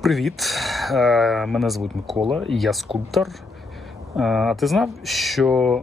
Привіт, Е, мене звуть Микола, я скульптор. Е, А ти знав, що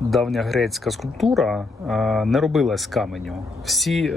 давня грецька скульптура е, не робилась з каменю? Всі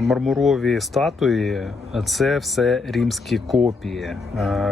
мармурові статуї це все римські копії.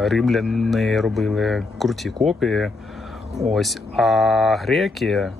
Римляни робили круті копії. Ось, а греки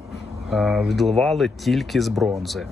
відливали тільки з бронзи.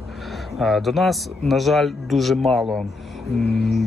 До нас, на жаль, дуже мало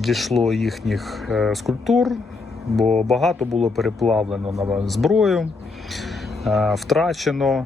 дійшло їхніх е, скульптур, бо багато було переплавлено на зброю, е, втрачено.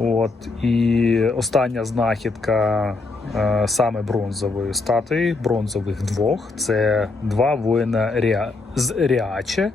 От, і остання знахідка е, саме бронзової статуї, бронзових двох. Це два воїна Ріа, з Ріаче.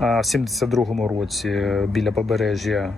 В 72-му році біля побережжя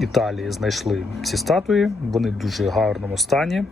Італії знайшли ці статуї. Вони в дуже гарному стані.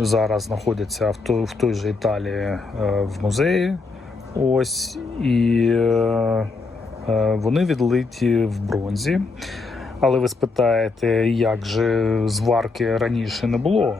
Зараз знаходяться в той, в той же Італії е, в музеї. Ось і е, е, вони відлиті в бронзі. Але ви спитаєте, як же зварки раніше не було?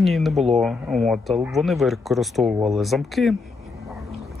Ні, не було. От, вони використовували замки,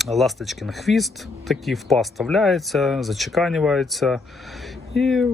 ласточкин хвіст, такий в паз вставляється, зачеканюється. І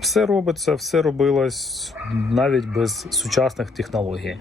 все робиться, все робилось навіть без сучасних технологій.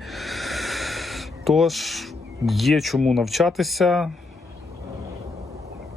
Тож, є чому навчатися,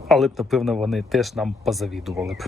але б, напевно, вони теж нам позавідували б.